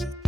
Energy.